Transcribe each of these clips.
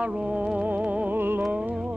are all alone.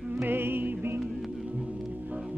Maybe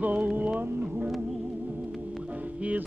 the one who is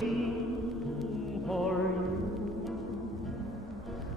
waiting for you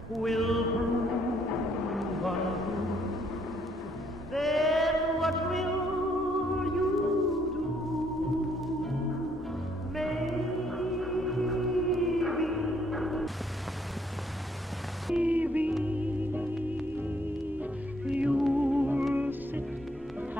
will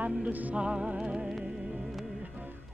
and sigh,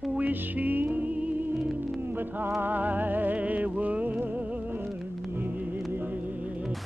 wishing that I were near.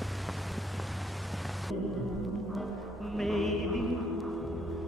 Maybe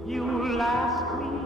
you'll ask me.